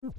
The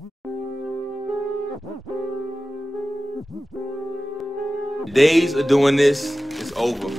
days of doing this is over.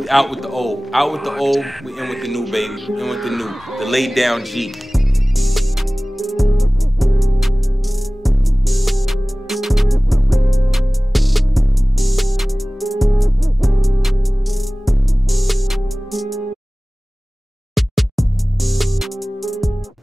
We out with the old. Out with the old, we in with the new, baby. In with the new. The lay down G.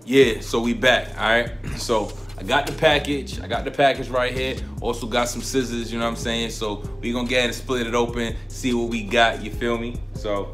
Yeah, so we back, all right? So I got the package. I got the package right here. Also got some scissors, you know what I'm saying? So we gonna get and split it open, see what we got, you feel me? So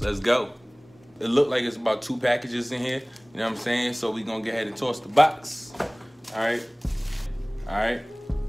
let's go. It looked like it's about two packages in here, you know what I'm saying? So we gonna get ahead and toss the box. All right, all right.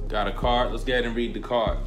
Got a card, let's get ahead and read the card.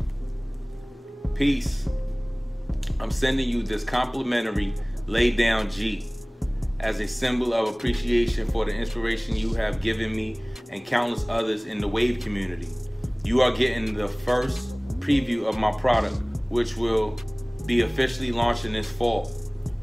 Peace. I'm sending you this complimentary lay down G as a symbol of appreciation for the inspiration you have given me and countless others in the wave community. You are getting the first preview of my product, which will be officially launching this fall.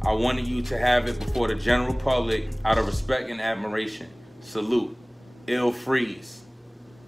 I wanted you to have it before the general public out of respect and admiration. Salute. Ill Freeze.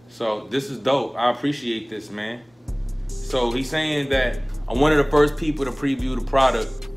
So this is dope. I appreciate this, man. So he's saying that I'm one of the first people to preview the product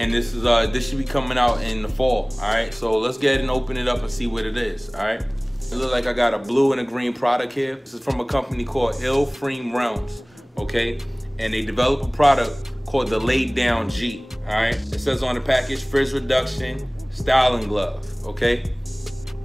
and this is uh this should be coming out in the fall all right so let's get and open it up and see what it is all right it looks like i got a blue and a green product here. This is from a company called Ill Freeze Realmz okay? And they develop a product called the lay down g all right it says on the package frizz reduction styling glove okay?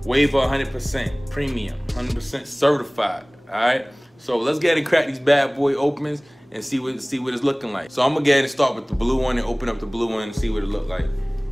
Waiver 100 percent premium 100 percent certified all right so let's get and crack these bad boy opens and see what see what it's looking like. So I'm gonna go ahead and start with the blue one and open up the blue one and see what it look like.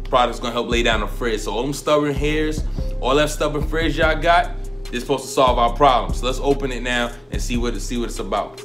Product's gonna help lay down the frizz. So all them stubborn hairs, all that stubborn frizz y'all got, is supposed to solve our problem. So let's open it now and see what see what it's about.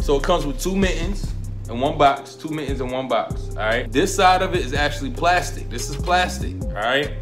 So it comes with two mittens and one box, two mittens and one box. All right. This side of it is actually plastic. This is plastic. All right.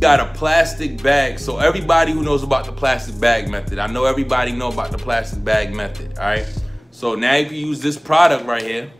Got a plastic bag. So everybody who knows about the plastic bag method, I know everybody know about the plastic bag method. All right. So now if you use this product right here.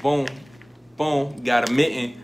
Boom, boom, got a mitten.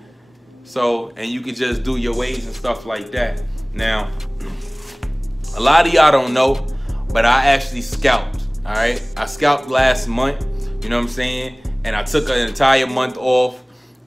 So, and you can just do your waves and stuff like that. Now, a lot of y'all don't know, but I actually scalped, all right? I scalped last month, you know what I'm saying? And I took an entire month off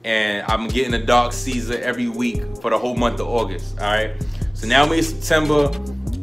and I'm getting a dark Caesar every week for the whole month of August, all right? So now I'm in September.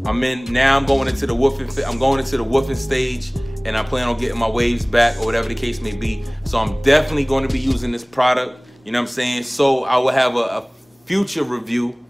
I'm in, now I'm going into the wolfing, I'm going into the wolfing stage and I plan on getting my waves back or whatever the case may be. So I'm definitely going to be using this product, you know what I'm saying? So I will have a, a future review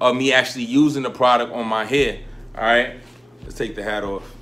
of me actually using the product on my hair, all right? Let's take the hat off.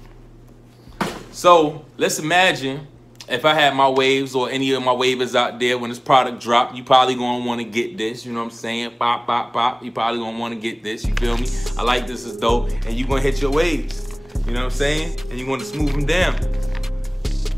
So let's imagine if I had my waves or any of my wavers out there when this product drop, you probably gonna wanna get this, you know what I'm saying? Pop, pop, pop, you probably gonna wanna get this, you feel me? I like this is dope, and you gonna hit your waves. You know what I'm saying? And you want to smooth them down.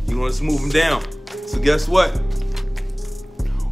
You want to smooth them down. So guess what?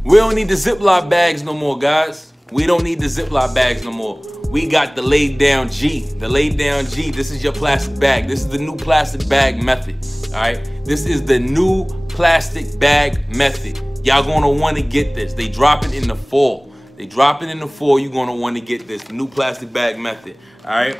We don't need the Ziploc bags no more, guys. We don't need the Ziploc bags no more. We got the lay down G. The lay down G. This is your plastic bag. This is the new plastic bag method. All right. This is the new plastic bag method. Y'all gonna want to get this. They drop it in the fall. They drop it in the fall. You're gonna want to get this. New plastic bag method. All right.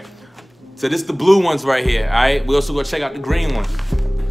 So this is the blue ones right here, all right? We also gonna check out the green one.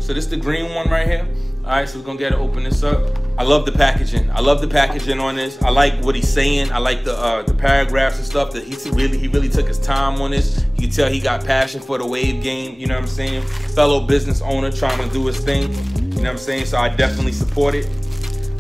So this is the green one right here. All right, so we're gonna get to open this up. I love the packaging. I love the packaging on this. I like what he's saying. I like the uh, the paragraphs and stuff that he really he really took his time on this. You can tell he got passion for the wave game. You know what I'm saying? Fellow business owner trying to do his thing. You know what I'm saying? So I definitely support it.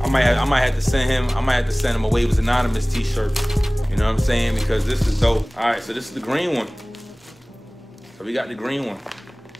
I might have, I might have to send him I might have to send him a Wavers Anonymous T-shirt. You know what I'm saying? Because this is dope. All right, so this is the green one. So we got the green one.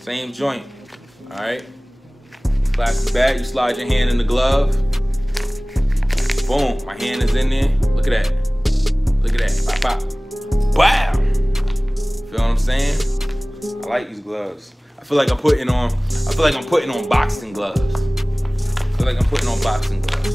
Same joint. All right. Plastic bag. You slide your hand in the glove. Boom. My hand is in there. Look at that. Look at that. Pop, pop. Wow. Feel what I'm saying? I like these gloves. I feel like I'm putting on. I feel like I'm putting on boxing gloves. I feel like I'm putting on boxing gloves.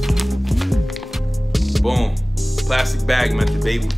Boom. Plastic bag method, baby.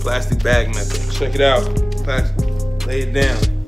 Plastic bag method. Check it out. Plastic. Lay it down.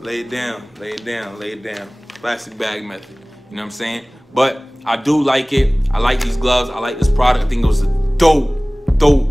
Lay it down. Lay it down. Lay it down. Plastic bag method. You know what I'm saying? But I do like it. I like these gloves. I like this product. I think it was a dope, dope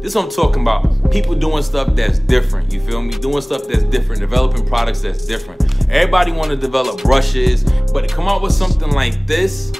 This is what I'm talking about. People doing stuff that's different. You feel me? Doing stuff that's different. Developing products that's different. Everybody want to develop brushes, but to come out with something like this,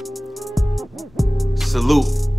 salute.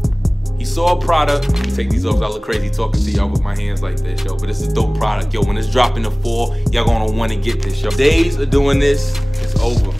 He saw a product. Take these off. I look crazy talking to y'all with my hands like this, yo. But it's a dope product, yo. When it's dropping the fall, y'all gonna want to get this, yo. Days of doing this, it's over.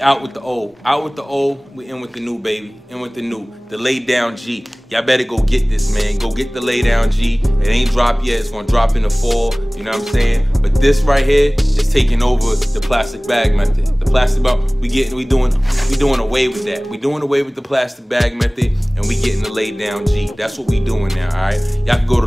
Out with the old. Out with the old. We in with the new, baby. In with the new. The lay down G. Y'all better go get this, man. Go get the lay down G. It ain't dropped yet. It's gonna drop in the fall. You know what I'm saying? But this right here is taking over the plastic bag method. The plastic bag, we getting, we doing, we doing away with that. We doing away with the plastic bag method, and we getting the lay down G. That's what we doing now. All right. Y'all can go to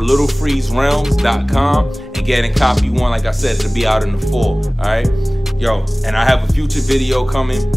illfreezerealmz.com and get a copy one. Like I said, it'll be out in the fall. All right. Yo, and I have a future video coming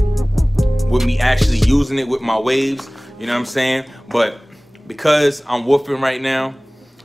with me actually using it with my waves. You know what I'm saying? But because I'm wolfing right now,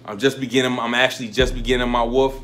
I'm just beginning. I'm actually just beginning my wolf.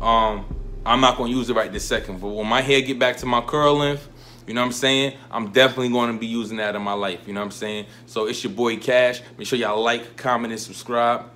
Um, I'm not gonna use it right this second. But when my hair get back to my curl length, you know what I'm saying? I'm definitely going to be using that in my life. You know what I'm saying? So it's your boy Cash. Make sure y'all like, comment, and subscribe.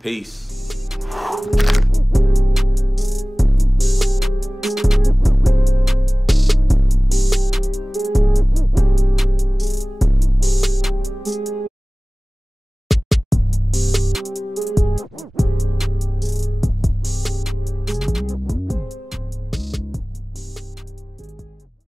Peace.